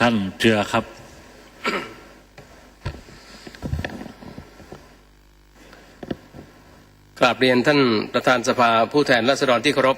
ท่านเจือครับ กราบเรียนท่านประธานสภาผู้แทนราษฎรที่เคารพ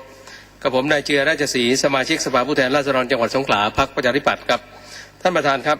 กับผมนายเจือราชศรีสมาชิกสภาผู้แทนราษฎรจังหวัดสงขลาพรรคประชาธิปัตย์ครับ ท่านประธานครับ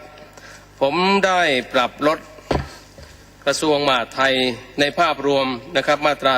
ผมได้ปรับลดกระทรวงมหาดไทยในภาพรวมนะครับมาตรา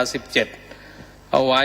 17 เอาไว้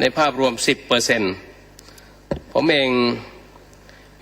ในภาพรวม 10เปอร์เซ็นต์ผมเอง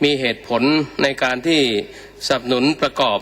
มีเหตุผลในการที่สนับสนุนประกอบ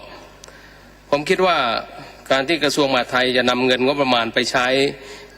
ผมคิดว่าการที่กระทรวงมหาดไทยจะนำเงินงบประมาณไปใช้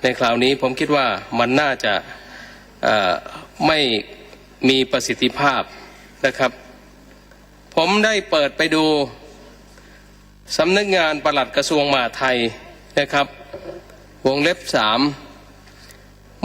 ในคราวนี้ ผมคิดว่ามันน่าจะไม่มีประสิทธิภาพนะครับ ผมได้เปิดไปดูสำนักงานปลัดกระทรวงมหาดไทยนะครับ วงเล็บสาม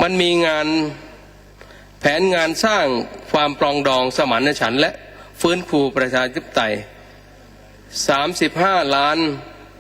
มันมีงาน แผนงานสร้างความปรองดองสมานฉันท์และฟื้นฟูประชาธิปไตย 35 ล้าน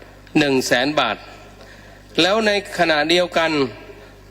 1แสนบาท แล้วในขณะเดียวกัน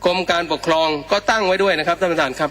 กรมการปกครองก็ตั้งไว้ด้วยนะครับท่านประธานครับ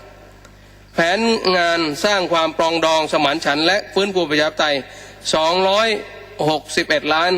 แผนงานสร้างความปรองดองสมานฉันท์และฟื้นฟูประชาธิปไตย 261 ล้าน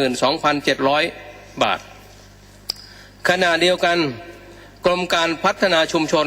272,700 บาท ขณะเดียวกัน กรมการพัฒนาชุมชน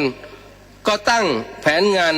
ก็ตั้งแผนงาน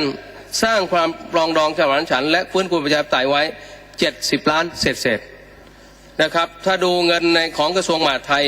สร้างความปรองดองสมานฉันและฟื้นฟูประชาธิปไตยไว้ 70 ล้านเศษเศษนะครับ ถ้าดูเงินในของกระทรวงมหาดไทย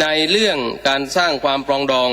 ในเรื่องการสร้างความปรองดอง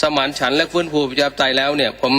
สมานฉันและฟื้นฟูประชาธิปไตยแล้วเนี่ยผม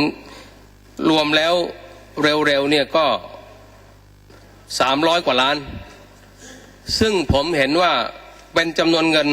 รวมแล้วเร็วๆเนี่ยก็ 300 กว่าล้าน ซึ่งผมเห็นว่าเป็นจำนวนเงิน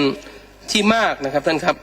ที่มากนะครับท่านครับ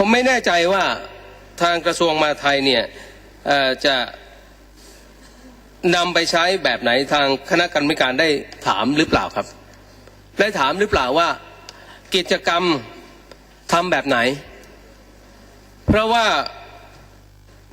ผมไม่แน่ใจว่าทางกระทรวงมาไทยเนี่ยจะนำไปใช้แบบไหนทางคณะกรรมการได้ถามหรือเปล่าครับ ได้ถามหรือเปล่าว่ากิจกรรมทำแบบไหน เพราะว่า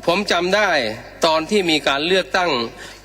ผมจำได้ตอนที่มีการเลือกตั้ง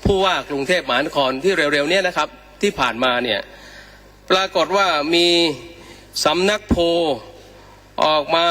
ผู้ว่ากรุงเทพมหานครที่เร็วๆเนี้นะครับ ที่ผ่านมาเนี่ยปรากฏว่ามีสำนักโพออกมา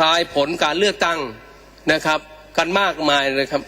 ทายผลการเลือกตั้งนะครับ กันมากมายเลยครับ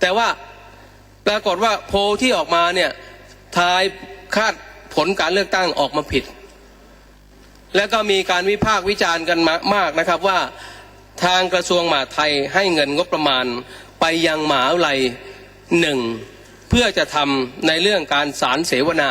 แต่ว่าปรากฏว่าโพลที่ออกมาเนี่ยทายคาดผลการเลือกตั้งออกมาผิด แล้วก็มีการวิพากษ์วิจารณ์กันมากนะครับว่าทางกระทรวงมหาดไทยให้เงินงบประมาณไปยังมหาวิทยาลัยหนึ่งเพื่อจะทำในเรื่องการสารเสวนา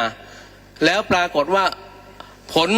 แล้วปรากฏว่าผล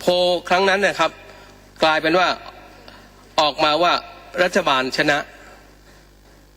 โพลครั้งนั้นนะครับ กลายเป็นว่า ออกมาว่ารัฐบาลชนะ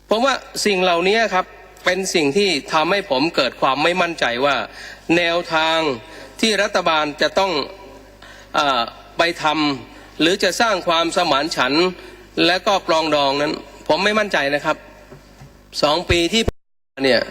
ผมว่าสิ่งเหล่านี้ครับเป็นสิ่งที่ทำให้ผมเกิดความไม่มั่นใจว่า แนวทางที่รัฐบาลจะต้องอไปทำหรือจะสร้างความสมานฉันท์และก็ปรองดองนั้น ผมไม่มั่นใจนะครับสองปีที่ผ่านเนี่ย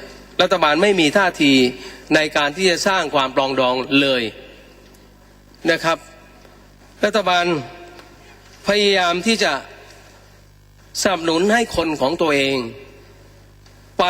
รัฐบาลไม่มีท่าทีในการที่จะสร้างความปรองดองเลยนะครับ รัฐบาล พยายามที่จะสนับสนุนให้คนของตัวเอง ไป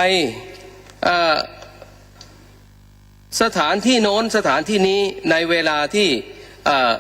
สถานที่โน้นสถานที่นี้ในเวลาที่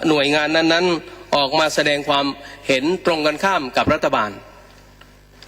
หน่วยงานนั้น ๆ ออกมาแสดงความเห็นตรงกันข้ามกับรัฐบาล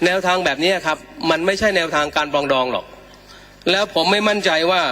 แนวทางแบบนี้ครับ มันไม่ใช่แนวทางการปรองดองหรอก แล้วผมไม่มั่นใจว่า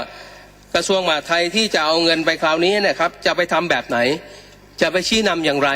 กระทรวงมหาดไทยที่จะเอาเงินไปคราวนี้นะครับ จะไปทำแบบไหน จะไปชี้นำอย่างไร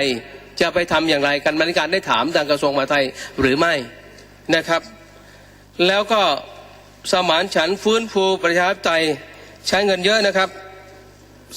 จะไปทำอย่างไรกันบริการได้ถามทางกระทรวงมหาดไทยหรือไม่นะครับ แล้วก็สมานฉันท์ฟื้นฟูประชาธิปไตยใช้เงินเยอะนะครับ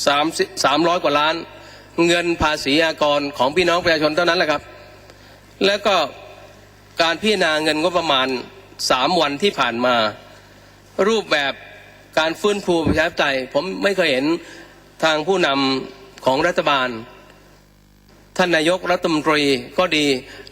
สามสามร้อยกว่าล้าน เงินภาษีอากรของพี่น้องประชาชนเท่านั้นแหละครับ แล้วก็การพิจารณาเงินงบประมาณสามวันที่ผ่านมา รูปแบบการฟื้นฟูประชาธิปไตยผมไม่เคยเห็นทางผู้นำของรัฐบาล ท่านนายกรัฐมนตรีก็ดี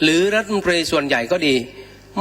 หรือรัฐมนตรีส่วนใหญ่ก็ดี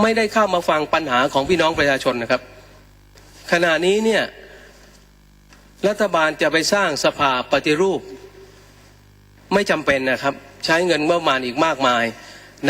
ไม่ได้เข้ามาฟังปัญหาของพี่น้องประชาชนนะครับ ขณะนี้เนี่ยรัฐบาลจะไปสร้างสภาปฏิรูป ไม่จำเป็นนะครับ ใช้เงินงบประมาณอีกมากมาย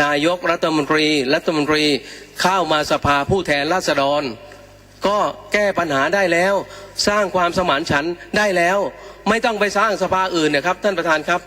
นายกรัฐมนตรี รัฐมนตรีเข้ามาสภาผู้แทนราษฎร ก็แก้ปัญหาได้แล้ว สร้างความสมานฉันท์ได้แล้ว ไม่ต้องไปสร้างสภาอื่นนะครับ ท่านประธานครับ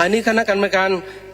อันนี้คณะกรรมการ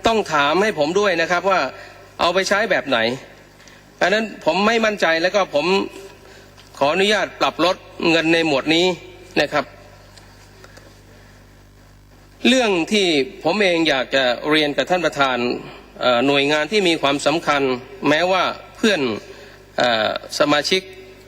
ต้องถามให้ผมด้วยนะครับว่าเอาไปใช้แบบไหนอันนั้นผมไม่มั่นใจแล้วก็ผมขออนุญาตปรับลดเงินในหมวดนี้นะครับ เรื่องที่ผมเองอยากจะเรียนกับท่านประธานหน่วยงานที่มีความสำคัญ แม้ว่าเพื่อนออสมาชิก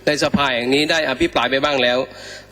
ในสภาแห่งนี้ได้อภิปรายไปบ้างแล้ว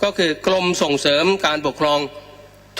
ก็คือกรมส่งเสริมการปกครอง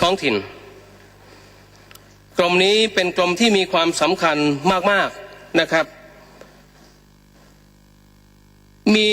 ท้องถิ่น กรมนี้เป็นกรมที่มีความสำคัญมาก ๆนะครับ มี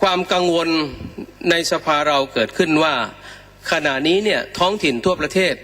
ความกังวลในสภาเราเกิดขึ้นว่า ขณะนี้เนี่ยท้องถิ่นทั่วประเทศ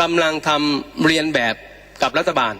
กำลังทำเรียนแบบกับรัฐบาล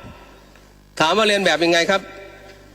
ถามว่าเรียนแบบยังไงครับ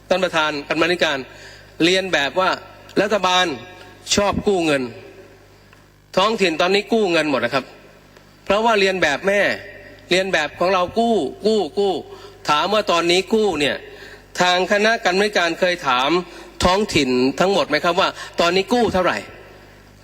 ท่านประธานกรรมาธิการเรียนแบบว่ารัฐบาลชอบกู้เงิน ท้องถิ่นตอนนี้กู้เงินหมดนะครับ เพราะว่าเรียนแบบแม่ เรียนแบบของเรากู้ กู้กู้ ถามว่าตอนนี้กู้เนี่ยทางคณะกรรมการเคยถามท้องถิ่นทั้งหมดไหมครับว่า ตอนนี้กู้เท่าไหร่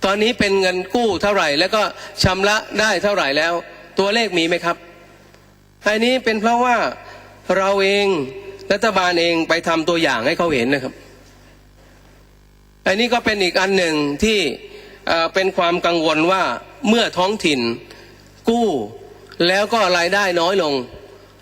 ตอนนี้เป็นเงินกู้เท่าไหร่ แล้วก็ชำระได้เท่าไหร่แล้ว ตัวเลขมีไหมครับอันนี้เป็นเพราะว่าเราเองรัฐบาลเองไปทำตัวอย่างให้เขาเห็นนะครับอันนี้ก็เป็นอีกอันหนึ่งที่เป็นความกังวลว่าเมื่อท้องถิ่น กู้ แล้วก็รายได้น้อยลง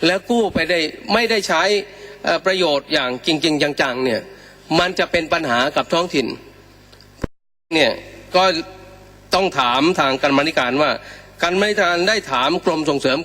แล้วกู้ไปได้ไม่ได้ใช้ประโยชน์อย่างจริง ๆ จังๆเนี่ยมันจะเป็นปัญหากับท้องถิ่นเนี่ยก็ต้องถามทางการมาธิการว่าการไมาธิการได้ถามกรมส่งเสริม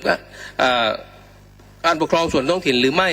การปกครองส่วนท้องถิ่นหรือไม่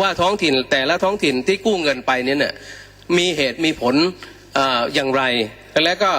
ว่าท้องถิ่นแต่ละท้องถิ่นที่กู้เงินไปเนี่ยน่ะมีเหตุมีผลอออย่างไร และก็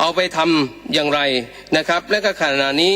เอาไปทำอย่างไรนะครับ และก็ขณะนี้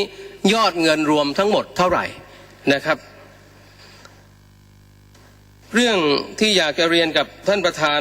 ยอดเงินรวมทั้งหมดเท่าไหร่นะครับ เรื่องที่อยากจะเรียนกับท่านประธาน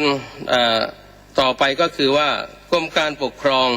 ต่อไปก็คือว่ากรมการปกครอง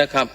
นะครับ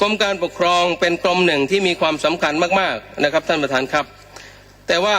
กรมการปกครองเป็นกรมหนึ่งที่มีความสำคัญมากๆนะครับ ท่านประธานครับ แต่ว่า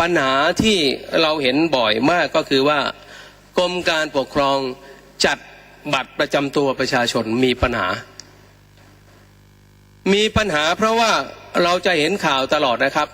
ปัญหาที่เราเห็นบ่อยมากก็คือว่ากรมการปกครองจัดบัตรประจำตัวประชาชนมีปัญหา มีปัญหาเพราะว่าเราจะเห็นข่าวตลอดนะครับ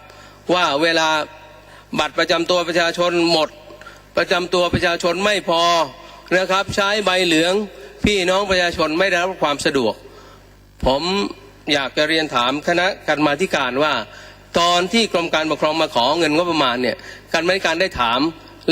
ว่าเวลาบัตรประจำตัวประชาชนหมด ประจำตัวประชาชนไม่พอนะครับ ใช้ใบเหลืองพี่น้องประชาชนไม่ได้รับความสะดวก ผมอยากจะเรียนถามคณะกรรมาธิการว่า ตอนที่กรมการปกครองมาขอเงินงบประมาณเนี่ยการมาธิการได้ถาม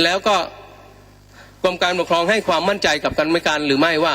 แล้วก็กรมการปกครองให้ความมั่นใจกับการมาธิการหรือไม่ว่า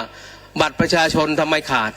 บัตรประชาชนทำไมขาด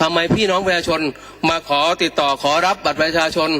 ทำไมพี่น้องประชาชนมาขอติดต่อขอรับบัตรประชาชน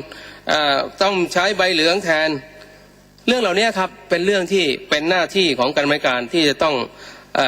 ต้องใช้ใบเหลืองแทน เรื่องเหล่านี้ครับเป็นเรื่องที่เป็นหน้าที่ของการบริการที่จะต้องอ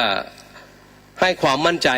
ให้ความมั่นใจ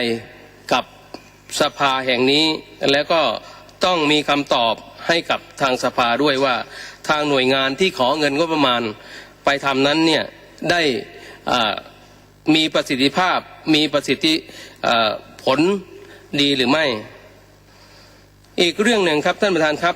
กับสภาแห่งนี้ แล้วก็ต้องมีคำตอบให้กับทางสภาด้วยว่าทางหน่วยงานที่ขอเงินงบประมาณไปทำนั้นเนี่ยได้มีประสิทธิภาพมีประสิทธิผล ดีหรือไม่ อีกเรื่องหนึ่งครับท่านประธานครับ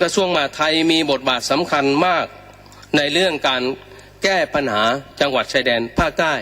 กระทรวงมหาดไทยมีบทบาทสำคัญมากในเรื่องการแก้ปัญหาจังหวัดชายแดนภาคใต้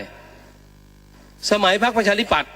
สมัยพรรคประชาธิปัตย์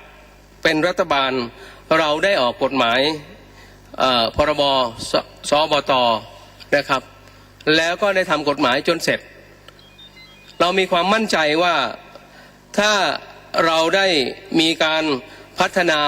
เป็นรัฐบาลเราได้ออกกฎหมายพรบสสบตนะครับ แล้วก็ได้ทำกฎหมายจนเสร็จ เรามีความมั่นใจว่าถ้าเราได้มีการพัฒนา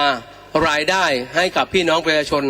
รายได้ให้กับพี่น้องประชาชน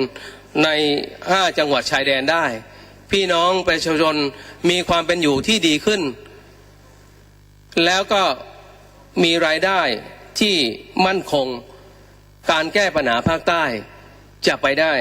ใน 5 จังหวัดชายแดนได้ พี่น้องประชาชนมีความเป็นอยู่ที่ดีขึ้น แล้วก็มีรายได้ที่มั่นคงการแก้ปัญหาภาคใต้จะไปได้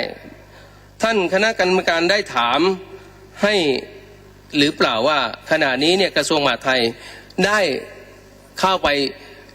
ท่านคณะกรรมการได้ถามให้หรือเปล่าว่าขณะนี้เนี่ยกระทรวงมหาดไทยได้เข้าไป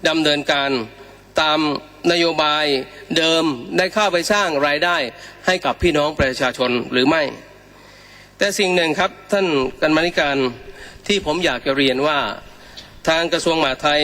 ดำเนินการตาม นโยบายเดิมได้เข้าไปสร้างรายได้ให้กับพี่น้องประชาชนหรือไม่ แต่สิ่งหนึ่งครับท่านกรรมาธิการที่ผมอยากจะเรียนว่าทางกระทรวงมหาดไทย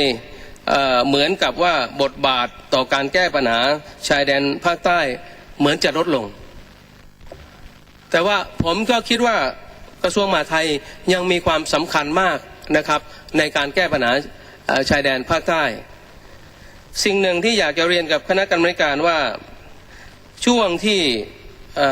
เหมือนกับว่าบทบาทต่อการแก้ปัญหาชายแดนภาคใต้เหมือนจะลดลง แต่ว่าผมก็คิดว่ากระทรวงมหาดไทยยังมีความสำคัญมากนะครับในการแก้ปัญหาชายแดนภาคใต้ สิ่งหนึ่งที่อยากจะเรียนกับคณะกรรมการว่าช่วงที่อ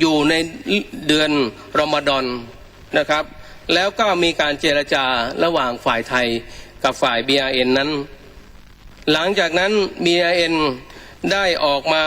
อยู่ในเดือนรอมฎอนนะครับ แล้วก็มีการเจรจาระหว่างฝ่ายไทยกับฝ่าย BRN นั้น หลังจากนั้น BIN ได้ออกมา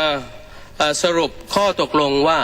สรุปข้อตกลงว่า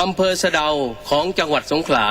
อำเภอสะเดาของจังหวัดสงขลา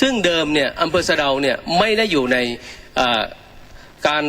ซึ่งเดิมเนี่ยอำเภอสะเดาเนี่ยไม่ได้อยู่ใน การ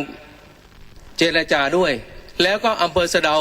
เจรจาด้วย แล้วก็อำเภอสะเดา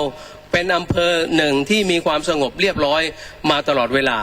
เป็นอำเภอหนึ่งที่มีความสงบเรียบร้อยมาตลอดเวลา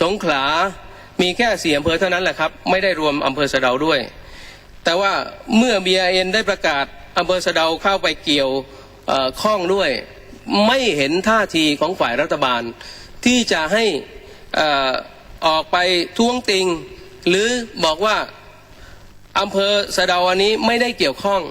สงขลามีแค่สี่อำเภอเท่านั้นแหละครับ ไม่ได้รวมอำเภอสะเดาด้วย แต่ว่าเมื่อ BIN ได้ประกาศอำเภอสะเดาเข้าไปเกี่ยวข้องด้วย ไม่เห็นท่าทีของฝ่ายรัฐบาล ที่จะให้ออออกไปท้วงติง หรือบอกว่า อำเภอสะเดาอันนี้ไม่ได้เกี่ยวข้อง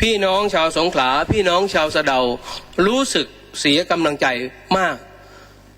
พี่น้องชาวสงขลา พี่น้องชาวสะเดารู้สึกเสียกำลังใจมาก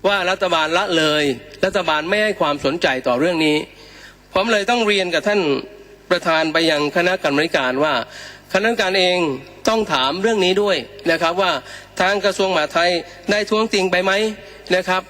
ว่ารัฐบาลละเลย รัฐบาลไม่ให้ความสนใจต่อเรื่องนี้ ผมเลยต้องเรียนกับท่านประธานไปยังคณะกรรมการว่า คณะกรรมการเองต้องถามเรื่องนี้ด้วยนะครับว่าทางกระทรวงมหาดไทยได้ท้วงติงไปไหมนะครับ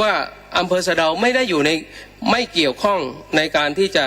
ว่าอำเภอสะเดาไม่ได้อยู่ในไม่เกี่ยวข้องในการที่จะ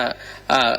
อ่า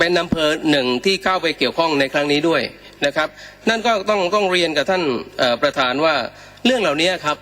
เป็นอำเภอหนึ่งที่เข้าไปเกี่ยวข้องในครั้งนี้ด้วยนะครับ นั่นก็ต้องต้องเรียนกับท่านประธานว่าเรื่องเหล่านี้ครับ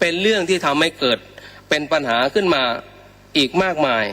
เป็นเรื่องที่ทำให้เกิดเป็นปัญหาขึ้นมาอีกมากมาย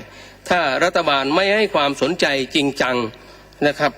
ถ้ารัฐบาลไม่ให้ความสนใจจริงจังนะครับ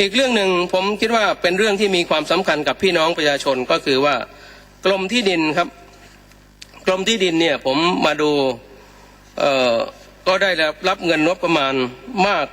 อีกเรื่องหนึ่งผมคิดว่าเป็นเรื่องที่มีความสำคัญกับพี่น้องประชาชนก็คือว่ากรมที่ดินครับ กรมที่ดินเนี่ยผมมาดูเอ่อ ก็ได้รับเงินงบประมาณมาก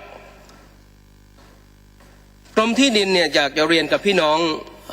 กรมที่ดินเนี่ยอยากจะเรียนกับพี่น้อง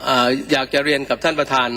ออยากจะเรียนกับท่านประธาน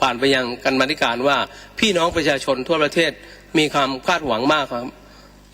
ผ่านไปยังกันมาธิการว่าพี่น้องประชาชนทั่วประเทศมีความคาดหวังมากครับ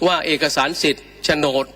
ว่าเอกสารสิทธิ์โฉนด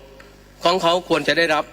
ของเขาควรจะได้รับ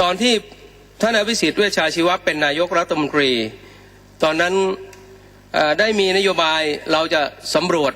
ตอนที่ท่านอภิสิทธิ์เวชชาชีวะเป็นนายกรัฐมนตรี ตอนนั้นได้มีนโยบายเราจะสำรวจ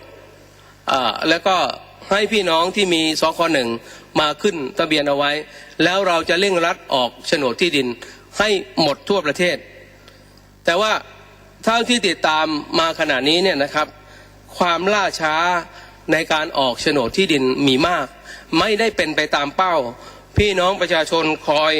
แล้วก็ให้พี่น้องที่มีสคหนึ่งมาขึ้นทะเบียนเอาไว้ แล้วเราจะเร่งรัดออกโฉนดที่ดินให้หมดทั่วประเทศ แต่ว่าเท่าที่ติดตามมาขณะนี้เนี่ยนะครับ ความล่าช้าในการออกโฉนดที่ดินมีมาก ไม่ได้เป็นไปตามเป้า พี่น้องประชาชนคอย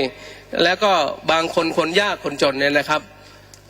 แล้วก็บางคนคนยากคนจนเนี่ยนะครับ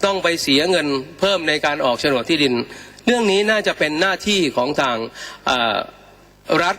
ต้องไปเสียเงินเพิ่มในการออกโฉนดที่ดิน เรื่องนี้น่าจะเป็นหน้าที่ของทางรัฐ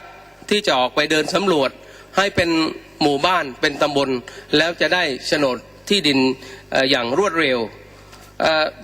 ที่จะออกไปเดินสำรวจ ให้เป็นหมู่บ้านเป็นตำบล แล้วจะได้โฉนดที่ดินออย่างรวดเร็ว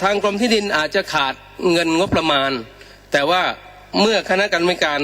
ทางกรมที่ดินอาจจะขาดเงินงบประมาณ แต่ว่าเมื่อคณะกรรมการ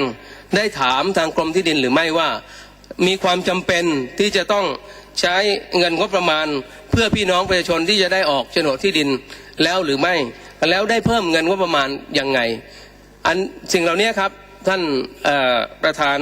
ได้ถามทางกรมที่ดินหรือไม่ว่า มีความจำเป็นที่จะต้องใช้เงินงบประมาณ เพื่อพี่น้องประชาชนที่จะได้ออกโฉนดที่ดินแล้วหรือไม่ แล้วได้เพิ่มเงินงบประมาณยังไง อันสิ่งเหล่านี้ครับท่านประธาน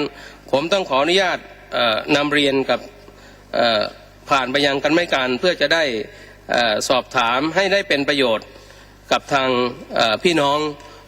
ผมต้องขออนุญาตนำเรียนกับผ่านไปยังกันไม่การเพื่อจะได้สอบถามให้ได้เป็นประโยชน์กับทางพี่น้อง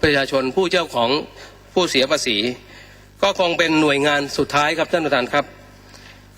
ประชาชนผู้เจ้าของผู้เสียภาษี ก็คงเป็นหน่วยงานสุดท้ายครับท่านประธานครับ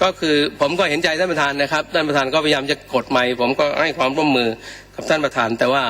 ก็คือผมก็เห็นใจท่านประธานนะครับท่านประธานก็พยายามจะกดไมค์ผมก็ให้ความร่วมมือกับท่านประธาน แต่ว่า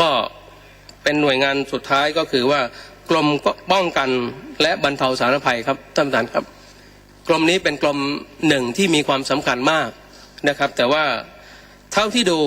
ก็เป็นหน่วยงานสุดท้ายก็คือว่ากรมป้องกันและบรรเทาสาธารณภัยครับท่านประธานครับ กรมนี้เป็นกรมหนึ่งที่มีความสำคัญมากนะครับ แต่ว่าเท่าที่ดู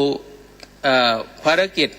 ภารกิจ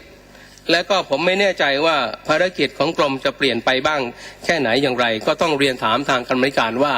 และก็ผมไม่แน่ใจว่าภารกิจของกรมจะเปลี่ยนไปบ้าง แค่ไหนอย่างไร ก็ต้องเรียนถามทางกรรมการว่า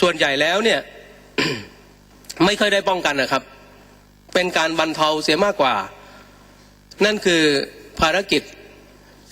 ส่วนใหญ่แล้วเนี่ยไม่เคยได้ป้องกันนะครับ เป็นการบรรเทาเสียมากกว่า นั่นคือภารกิจ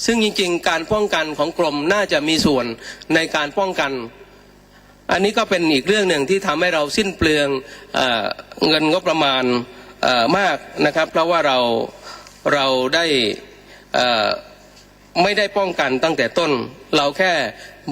ซึ่งจริงๆ การป้องกันของกรมน่าจะมีส่วนในการป้องกัน อันนี้ก็เป็นอีกเรื่องหนึ่งที่ทำให้เราสิ้นเปลืองเอเงินงบประมาณมากนะครับ เพราะว่าเราเราได้ไม่ได้ป้องกันตั้งแต่ต้น เราแค่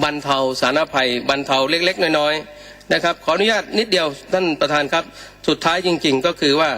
บรรเทาสารภัย บรรเทาเล็ก ๆ น้อยๆนะครับ ขออนุญาตนิดเดียวท่านประธานครับ สุดท้ายจริง ๆ ก็คือว่า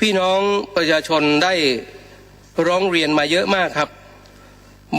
พี่น้องประชาชนได้ ร้องเรียนมาเยอะมากครับ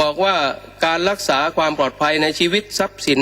บอกว่าการรักษาความปลอดภัยในชีวิตทรัพย์สิน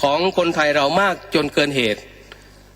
ของคนไทยเรามากจนเกินเหตุ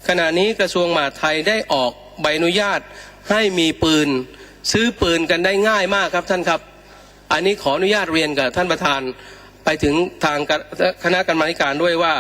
ขณะนี้กระทรวงมหาดไทยได้ออกใบอนุญาตให้มีปืน ซื้อปืนกันได้ง่ายมากครับท่านครับ อันนี้ขออนุญาตเรียนกับท่านประธานไปถึงทางคณะกรรมาธิการด้วยว่า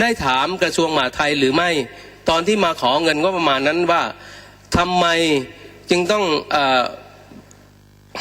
ได้ถามกระทรวงมหาดไทยหรือไม่ตอนที่มาขอเงินก็ประมาณนั้นว่าทำไมจึงต้องอ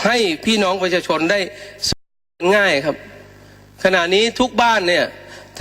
ให้พี่น้องประชาชนได้ง่ายครับ ขณะนี้ทุกบ้านเนี่ย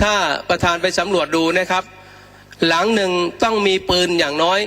ถ้าประธานไปสำรวจดูนะครับ หลังหนึ่งต้องมีปืนอย่างน้อย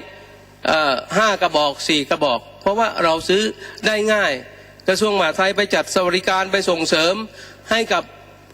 ห้ากระบอกสี่กระบอก เพราะว่าเราซื้อได้ง่าย กระทรวงมหาดไทยไปจัดสวัสดิการไปส่งเสริมให้กับ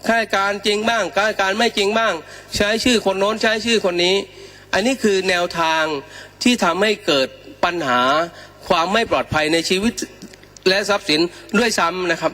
ข้าราชการจริงบ้างข้าราชการไม่จริงบ้าง ใช้ชื่อคนโน้นใช้ชื่อคนนี้ อันนี้คือแนวทางที่ทำให้เกิดปัญหาความไม่ปลอดภัยในชีวิต และทรัพย์สินด้วยซ้ำนะครับ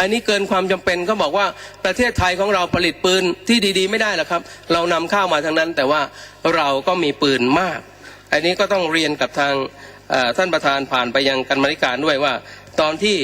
อันนี้เกินความจำเป็นก็บอกว่าประเทศไทยของเราผลิตปืนที่ดีๆ ไม่ได้หรอกครับ เรานำเข้ามาทางนั้น แต่ว่าเราก็มีปืนมาก อันนี้ก็ต้องเรียนกับทางท่านประธานผ่านไปยังกันมธิการด้วยว่า ตอนที่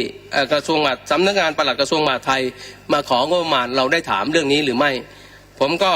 กระทรวงมหาดสำนักงานปลัดกระทรวงมหาดไทยมาของบประมาณเราได้ถามเรื่องนี้หรือไม่ ผมก็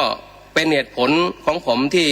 เป็นเหตุผลของผมที่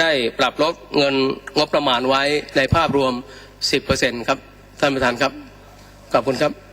ได้ปรับลดเงินงบประมาณไว้ในภาพรวม 10%ครับ ท่านประธานครับขอบคุณครับ